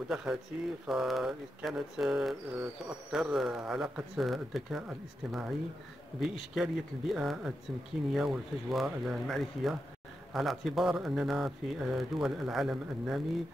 مداخلتي فكانت تؤثر علاقة الذكاء الاصطناعي بإشكالية البيئة التمكينية والفجوة المعرفية. على اعتبار أننا في دول العالم النامي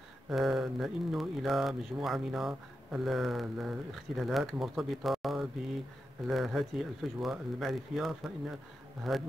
نئن إلى مجموعة من الاختلالات المرتبطة بهذه الفجوة المعرفية. فإن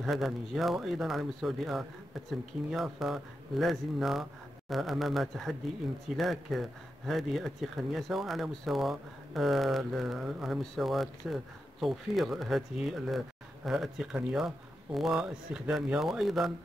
هذا من جهة. وأيضا على مستوى البيئة التمكينية فلازلنا أمام تحدي امتلاك هذه التقنية سواء على مستوى على مستوى توفير هذه التقنية واستخدامها وأيضا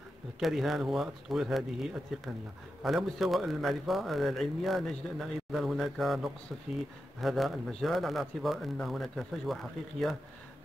كرهان هو تطوير هذه التقنية. على مستوى المعرفة العلمية نجد أن أيضا هناك نقص في هذا المجال على اعتبار أن هناك فجوة حقيقية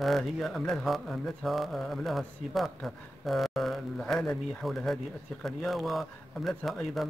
آه، هي أملتها آه، أملها السباق آه، العالمي حول هذه التقنية وأملتها أيضا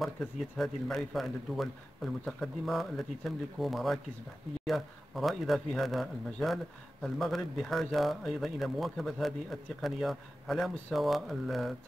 مركزية هذه المعرفة عند الدول المتقدمة التي تملك مراكز بحثية رائدة في هذا المجال. المغرب بحاجة أيضا إلى مواكبة هذه التقنية على مستوى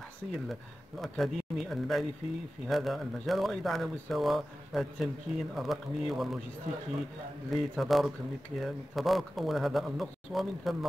التحصيل الأكاديمي المعرفي في هذا المجال وأيضا على مستوى التمكين الرقمي واللوجستيكي لتدارك مثل تدارك أولا هذا النقص ومن ثم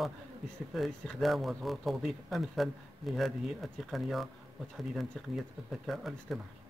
استخدام وتوظيف أمثل لهذه التقنية وتحديدا تقنية الذكاء الاصطناعي.